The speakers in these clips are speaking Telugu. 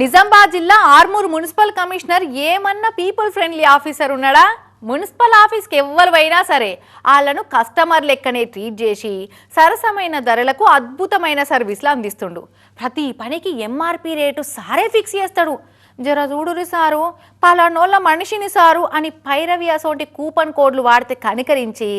నిజామాబాద్ జిల్లా ఆర్మూర్ మున్సిపల్ కమిషనర్ ఏమన్నా పీపుల్ ఫ్రెండ్లీ ఆఫీసర్ ఉన్నాడా? మున్సిపల్ ఆఫీస్కి ఎవ్వరు అయినా సరే వాళ్ళను కస్టమర్ లెక్కనే ట్రీట్ చేసి సరసమైన ధరలకు అద్భుతమైన సర్వీసులు అందిస్తుండు. ప్రతి పనికి ఎంఆర్పి రేటు సారే ఫిక్స్ చేస్తాడు. జర చూడురి సారు పలానోళ్ళ మనిషిని సారు అని పైరవి అసోంటి కూపన్ కోడ్లు వాడితే కనికరించి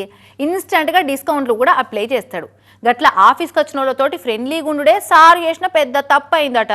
ఇన్స్టంట్గా డిస్కౌంట్లు కూడా అప్లై చేస్తాడు. గట్ల ఆఫీస్కి వచ్చిన వాళ్ళతోటి ఫ్రెండ్లీ గుండుడే సారు చేసిన పెద్ద తప్పు అయిందట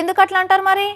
ఎందుకు అట్లా అంటారు మరి?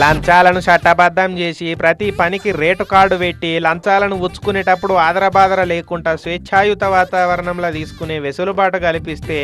లంచాలను చట్టబద్ధం చేసి ప్రతి పనికి రేటు కార్డు పెట్టి లంచాలను ఉచ్చుకునేటప్పుడు ఆదరబాదర లేకుండా స్వేచ్ఛాయుత వాతావరణంలో తీసుకునే వెసులుబాటు కల్పిస్తే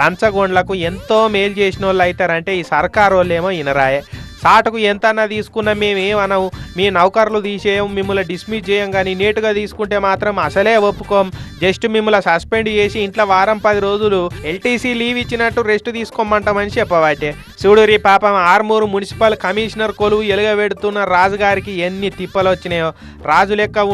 లంచగోండ్లకు ఎంతో మేలు చేసిన వాళ్ళు అవుతారంటే ఈ సర్కారు వాళ్ళేమో ఇనరాయే. సాటుకు ఎంతన్నా తీసుకున్నా మేమేమనవు. మీ నౌకర్లు తీసేయం మిమ్మల్ని డిస్మిస్ చేయం కానీ నేటుగా తీసుకుంటే మాత్రం అసలే ఒప్పుకోం. జస్ట్ మిమ్మల్ని సస్పెండ్ చేసి ఇంట్లో వారం పది రోజులు ఎల్టీసీ లీవ్ ఇచ్చినట్టు రెస్ట్ తీసుకోమంటామని చెప్పవాటే చూడురి పాపం ఆర్మూరు మున్సిపల్ కమిషనర్ కొలువు ఎలుగబెడుతున్న రాజుగారికి ఎన్ని తిప్పలు వచ్చినాయో. రాజు లెక్క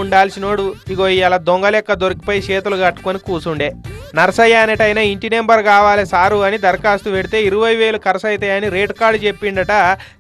ఉండాల్సినోడు ఇగో ఇలా దొంగ లెక్క దొరికిపోయి చేతులు కట్టుకొని కూసుండే. నర్సయ్య అనేటైనా ఇంటి నెంబర్ కావాలి సారు అని దరఖాస్తు పెడితే ఇరవై వేలు ఖర్చు అవుతాయని రేట్ కార్డు చెప్పిండట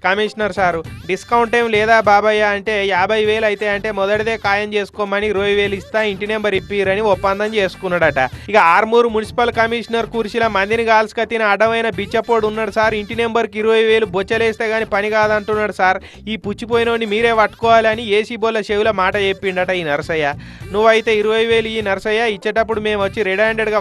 కమిషనర్ సారు. డిస్కౌంట్ ఏం లేదా బాబయ్య అంటే యాభై వేలు అయితే అంటే మొదటిదే ఖాయం చేసుకోమని ఇరవై వేలు ఇస్తా ఇంటి నెంబర్ ఇప్పిరని ఒప్పందం చేసుకున్నాడట. ఇక ఆర్మూరు మున్సిపల్ కమిషనర్ కుర్చీల మందిని కాల్చుక తిన అడవైన బిచ్చపోడు ఉన్నాడు సార్. ఇంటి నెంబర్కి ఇరవై వేలు బొచ్చలేస్తే కానీ పని కాదంటున్నాడు సార్. ఈ పుచ్చిపోయినోని మీరే పట్టుకోవాలని ఏసీ బోల్ల చెవుల మాట చెప్పిండట ఈ నర్సయ్య. నువ్వైతే ఇరవై వేలు ఈ నర్సయ్య ఇచ్చేటప్పుడు మేము వచ్చి రెడ్ హ్యాండెడ్గా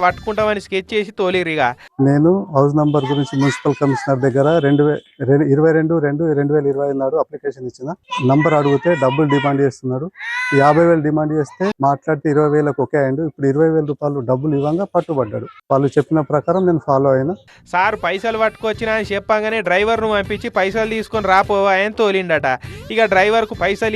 పట్టుకుంటామని స్కెచ్ చేసి తోలిరిగా నేను హౌస్ నంబర్ గురించి మున్సిపల్ కమిషనర్ దగ్గర రెండు వే రెండు- ఇరవై రెండు రెండు రెండు వేల ఇరవై నాడు అప్లికేషన్ ఇచ్చిన. నంబర్ అడిగితే డబ్బులు డిమాండ్ చేస్తున్నాడు యాభై వేలు డిమాండ్ చేస్తే మాట్లాడితే ఇరవై వేలకు ఒకే అయిండు. ఇప్పుడు ఇరవై వేల రూపాయలు డబ్బులు ఇవ్వంగా పట్టుబడ్డాడు. వాళ్ళు చెప్పిన ప్రకారం నేను ఫాలో అయినా. సార్ పైసలు పట్టుకొచ్చిన అని చెప్పంగానే డ్రైవర్ను పంపించి పైసలు తీసుకొని రాపోవా ఆయన తోలిండట. ఇక డ్రైవర్కు పైసలు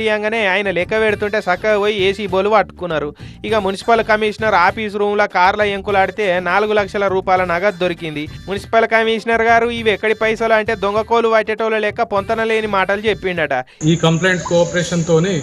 ఇవ్వగానే ఆయన లెక్క పెడుతుంటే చక్కగా పోయి ఏసీ బోలు పట్టుకున్నారు. ఇక మున్సిపల్ కమిషనర్ ఆఫీస్ రూమ్లో కార్ల ఎంకులాడితే నాలుగు లక్షల రూపాయల నగదు దొరికింది. మున్సిపల్ కమిషనర్ గారు ఇవి ఎక్కడి పైసలు అంటే దొంగకోలు పట్టేటోళ్ళ లెక్క పొంతన లేని మాటలు చెప్పిండట. ఈ కంప్లైంట్ కోఆపరేషన్తోని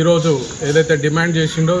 ఈరోజు ఏదైతే డిమాండ్ చేసిండో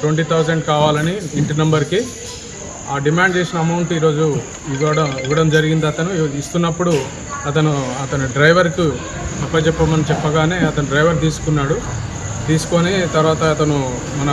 ట్వంటీ థౌజండ్ కావాలని ఇంటి నెంబర్కి ఆ డిమాండ్ చేసిన అమౌంట్ ఈరోజు ఇవ్వడం ఇవ్వడం జరిగింది అతను. ఇస్తున్నప్పుడు అతను అతను డ్రైవర్కు అప్పచెప్పమని చెప్పగానే అతను డ్రైవర్ తీసుకున్నాడు. తీసుకొని తర్వాత అతను మన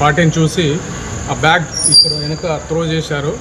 పార్టీని చూసి ఆ బ్యాగ్ ఇక్కడ వెనుక త్రో చేశారు.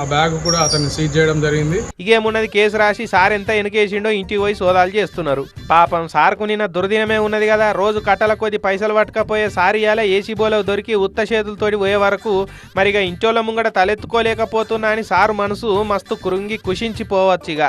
ఆ బ్యాగ్ కూడా అతన్ని సీజ్ చేయడం జరిగింది. ఇకేమున్నది కేసు రాసి సార్ ఎంత ఎనకేసిండో ఇంటికి పోయి సోదాలు చేస్తున్నారు. పాపం సార్కు నిన్న దుర్దినమే ఉన్నది కదా. రోజు కట్టల కొద్ది పైసలు పట్టకపోయే సార్ ఇయాల ఏసీ బోలో దొరికి ఉత్త చేతులతోటి పోయే వరకు మరిగా ఇంటోళ్ళ ముంగట తలెత్తుకోలేకపోతున్నా అని సార్ మనసు మస్తు కృంగి కుషించిపోవచ్చు ఇక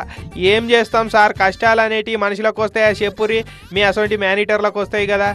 ఏం చేస్తాం సార్? కష్టాలు అనేటివి మనుషులకు వస్తాయా చెప్పురి మీ అసొంటి మేనేటర్లకు వస్తాయి కదా.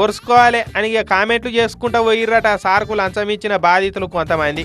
ఓర్చుకోవాలి అని ఇక కామెంట్లు చేసుకుంటా పోయిర్రట. సార్కు లంచం ఇచ్చిన బాధితులు కొంతమంది.